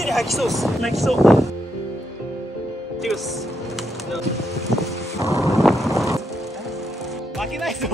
でに吐きそうっす。泣きそう。いきます。負けないぞ。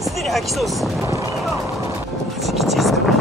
すでに吐きそうっす。マジきちいっすから。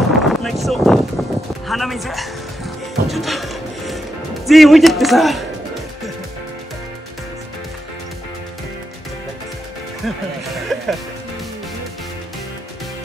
泣きそう。鼻水。ちょっと全員置いてってさ。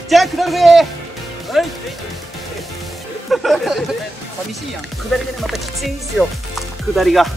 じゃあ下るぜ。はい寂しいやん。下りがねまたきついんすよ。下りが。帰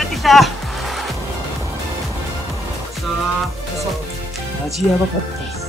ってきた。さあマジやばかったです。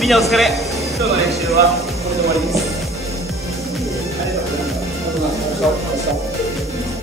みんなお疲れ。今日の練習はこれで終わりです